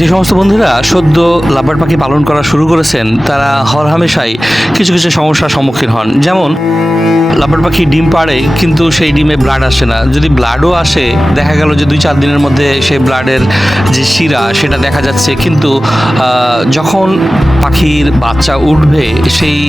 যে সমস্ত বন্ধুরা সদ্য লাভবার পাখি পালন করা শুরু করেছেন, তারা হরহামেশাই কিছু কিছু সমস্যার সম্মুখীন হন। যেমন, লাভবার পাখি ডিম পাড়ে, কিন্তু সেই ডিমে ব্লাড আসে না। যদি ব্লাডও আসে, দেখা গেল যে দুই চার দিনের মধ্যে সেই ব্লাডের যে শিরা, সেটা দেখা যাচ্ছে। কিন্তু যখন পাখির বাচ্চা উঠবে, সেই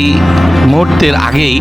মুহূর্তের আগেই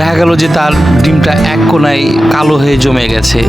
দেখা গেল যে তার ডিমটা এক কোনায় কালো হয়ে জমে গেছে।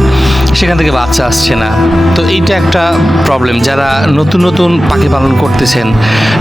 সেখান থেকে বাচ্চা আসছে না। তো এইটা একটা প্রবলেম যারা নতুন নতুন পাখি পালন করতেছেন,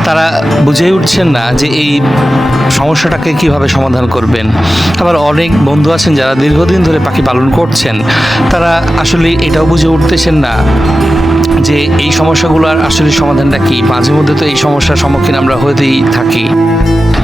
তারা বুঝেই উঠছেন না যে এই সমস্যাটাকে কীভাবে সমাধান করবেন। আবার অনেক বন্ধু আছেন যারা দীর্ঘদিন ধরে পাখি পালন করছেন, তারা আসলে এটাও বুঝে উঠতেছেন না যে এই সমস্যাগুলোর আসলে সমাধানটা কি। মাঝে মধ্যে তো এই সমস্যার সম্মুখীন আমরা হতেই থাকি।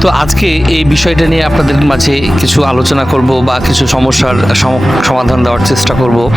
তো আজকে এই বিষয়টা নিয়ে আপনাদের মাঝে কিছু আলোচনা করব বা কিছু সমস্যার সম- সমাধান দেওয়ার চেষ্টা করব।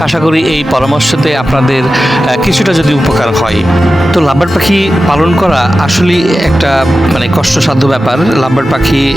আশা করি এই পরামর্শতে আপনাদের কিছুটা যদি উপকার হয়। তো লাভবার পাখি পালন করা আসলে একটা মানে কষ্টসাধ্য ব্যাপার। লাভবার পাখি,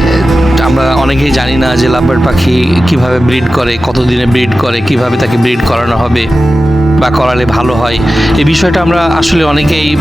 আমরা অনেকেই জানি না যে লাভবার পাখি কীভাবে ব্রিড করে, কতদিনে ব্রিড করে, কীভাবে তাকে ব্রিড করানো হবে বা করালে ভালো হয়। এই বিষয়টা আমরা আসলে অনেকেই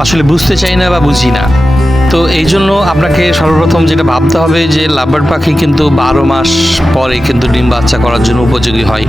আসলে বুঝতে চাই না বা বুঝি না। তো এই জন্য আপনাকে সর্বপ্রথম যেটা ভাবতে হবে যে লাভবার্ড পাখি কিন্তু বারো মাস পরে কিন্তু ডিম বাচ্চা করার জন্য উপযোগী হয়।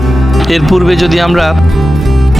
এর পূর্বে যদি আমরা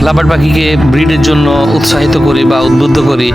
লাভার পাখিকে ব্রিডের জন্য উৎসাহিত করি বা উদ্বুদ্ধ করি,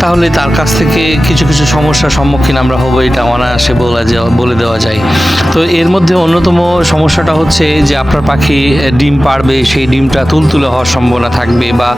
তাহলে তার কাছ থেকে কিছু কিছু সমস্যার সম্মুখীন আমরা হব, এটা অনায়াসে বলা বলে দেওয়া যায়। তো এর মধ্যে অন্যতম সমস্যাটা হচ্ছে যে, আপনার পাখি ডিম পাড়বে, সেই ডিমটা তুলতুলে হওয়ার সম্ভাবনা থাকবে বা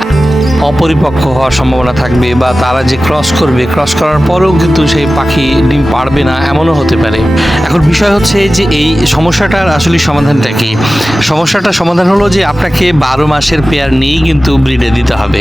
অপরিপক্ক হওয়ার সম্ভাবনা থাকবে বা তারা যে ক্রস করবে ক্রস করার পরেও কিন্তু সেই পাখি ডিম পারবে না, এমনও হতে পারে। এখন বিষয় হচ্ছে যে, এই সমস্যাটার আসলে সমাধানটা কি? সমস্যাটার সমাধান হলো যে, আপনাকে বারো মাসের পেয়ার নিয়েই কিন্তু ব্রিডে দিতে হবে।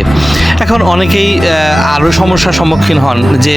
এখন অনেকেই আরও সমস্যার সম্মুখীন হন যে,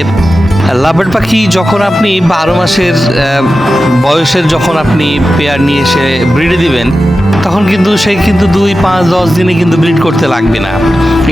লাভের পাখি যখন আপনি বারো মাসের বয়সের যখন আপনি পেয়ার নিয়ে এসে ব্রিডে দিবেন তখন কিন্তু সে কিন্তু দুই পাঁচ দশ দিনে কিন্তু ব্রিড করতে লাগবে না।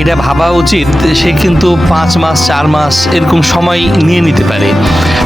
এটা ভাবা উচিত সে কিন্তু পাঁচ মাস, চার মাস এরকম সময় নিয়ে নিতে পারে।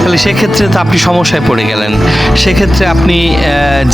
তাহলে সেক্ষেত্রে তো আপনি সমস্যায় পড়ে গেলেন। সেক্ষেত্রে আপনি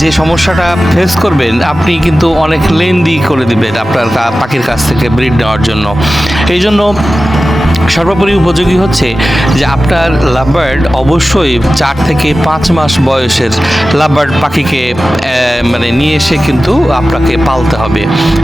যে সমস্যাটা ফেস করবেন, আপনি কিন্তু অনেক লেন্দি করে দিবেন আপনার পাখির কাছ থেকে ব্রিড নেওয়ার জন্য। এই জন্য সর্বোপরি উপযোগী হচ্ছে যে আপনার লাভবার্ড অবশ্যই চার থেকে পাঁচ মাস বয়সের লাভবার্ড পাখিকে মানে নিয়ে এসে কিন্তু আপনাকে পালতে হবে।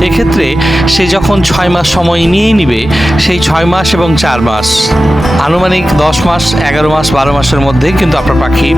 এক্ষেত্রে সে যখন ছয় মাস সময় নিয়ে নিবে, সেই ছয় মাস এবং চার মাস, আনুমানিক দশ মাস, এগারো মাস, বারো মাসের মধ্যে কিন্তু আপনার পাখি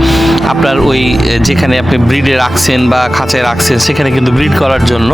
আপনার ওই যেখানে আপনি ব্রিডে রাখছেন বা খাঁচায় রাখছেন, সেখানে কিন্তু ব্রিড করার জন্য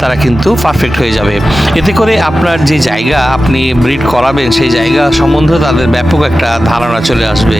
তারা কিন্তু পারফেক্ট হয়ে যাবে। এতে করে আপনার যে জায়গা আপনি ব্রিড করাবেন, সেই জায়গা সম্বন্ধে তাদের ব্যাপক একটা ধারণা চলে আসবে।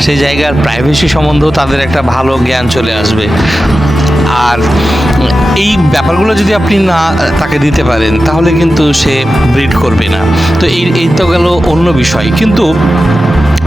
সেই জায়গার প্রাইভেসি সম্বন্ধেও তাদের একটা ভালো জ্ঞান চলে আসবে। আর এই ব্যাপারগুলো যদি আপনি না, তাকে দিতে পারেন, তাহলে কিন্তু সে ব্রিড করবে না। তো এই এই তো গেল অন্য বিষয়। কিন্তু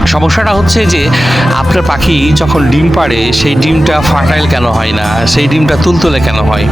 সমস্যাটা হচ্ছে যে, আপনার পাখি যখন ডিম পাড়ে, সেই ডিমটা ফার্টাইল কেন হয় না? সেই ডিমটা তুলতুলে কেন হয়?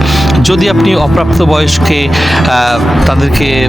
যদি আপনি অপ্রাপ্ত বয়সকে তাদেরকে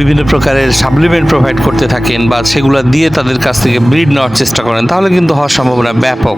বিভিন্ন প্রকারের সাপ্লিমেন্ট প্রোভাইড করতে থাকেন বা সেগুলো দিয়ে তাদের কাছ থেকে ব্রিড নেওয়ার চেষ্টা করেন, তাহলে কিন্তু হওয়ার সম্ভাবনা ব্যাপক।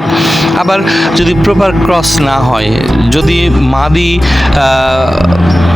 আবার যদি প্রপার ক্রস না হয়, যদি মাদি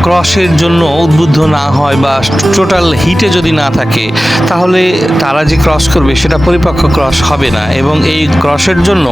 ক্রসের জন্য উদ্বুদ্ধ না হয় বা টোটাল হিটে যদি না থাকে, তাহলে তারা যে ক্রস করবে সেটা পরিপক্ক ক্রস হবে না এবং এই ক্রসের জন্য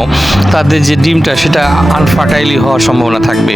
তাদের যে ডিমটা সেটা আনফার্টাইলি হওয়ার সম্ভাবনা থাকবে।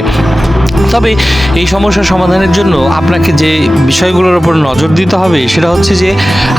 তবে এই সমস্যার সমাধানের জন্য আপনাকে যে বিষয়গুলোর উপর নজর দিতে হবে, সেটা হচ্ছে যে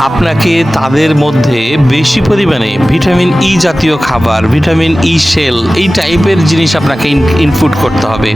আপনাকে তাদের মধ্যে বেশি পরিমাণে ভিটামিন ই জাতীয় খাবার, ভিটামিন ই সেল এই টাইপের জিনিস আপনাকে ইনপুট করতে হবে।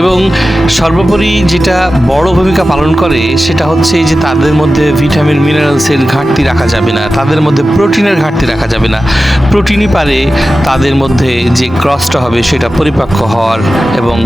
এবং সর্বোপরি যেটা বড় ভূমিকা পালন করে, সেটা হচ্ছে যে তাদের মধ্যে ভিটামিন মিনারেলসের ঘাটতি রাখা যাবে না, তাদের মধ্যে প্রোটিনের ঘাটতি রাখা যাবে না। প্রোটিনই পারে তাদের মধ্যে যে ক্রসটা হবে সেটা পরিপক্ক হওয়ার এবং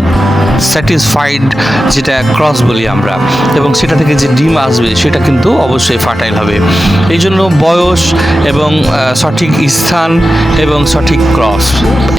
স্যাটিসফাইড যেটা ক্রস বলি আমরা, এবং সেটা থেকে যে ডিম আসবে সেটা কিন্তু অবশ্যই ফার্টাইল হবে। এই জন্য বয়স এবং সঠিক স্থান এবং সঠিক ক্রস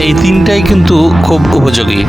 এই তিনটাই কিন্তু খুব উপযোগী।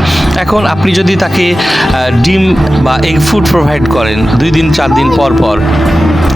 এখন আপনি যদি তাকে আহ, ডিম বা এগ ফুড প্রোভাইড করেন দুই দিন চার দিন পর পর।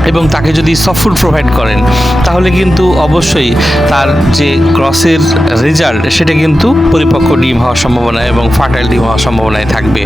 এবং তাকে যদি সফট প্রোভাইড করেন, তাহলে কিন্তু অবশ্যই তার যে ক্রসের রেজাল্ট সেটা কিন্তু পরিপক্ক ডিম হওয়ার সম্ভাবনা এবং ফার্টাইল ডিম হওয়ার সম্ভাবনায় থাকবে।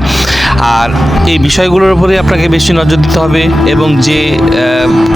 আর এই বিষয়গুলোর উপরে আপনাকে বেশি নজর দিতে হবে এবং যে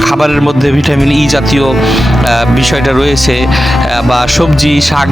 খাবারের মধ্যে ভিটামিন ই জাতীয় বিষয়টা রয়েছে বা সবজি, শাক,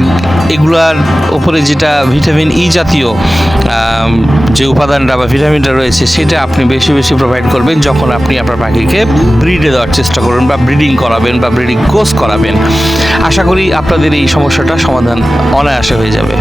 এগুলার উপরে যেটা ভিটামিন ই জাতীয় যে উপাদানটা বা ভিটামিনটা রয়েছে, সেটা আপনি বেশি বেশি প্রোভাইড করবেন যখন আপনি আপনার পাখিকে ব্রিডে দেওয়ার চেষ্টা করবেন বা ব্রিডিং করাবেন বা ব্রিডিং কোর্স করাবেন। আশা করি আপনাদের এই সমস্যাটা সমাধান অনায়াসে হয়ে যাবে।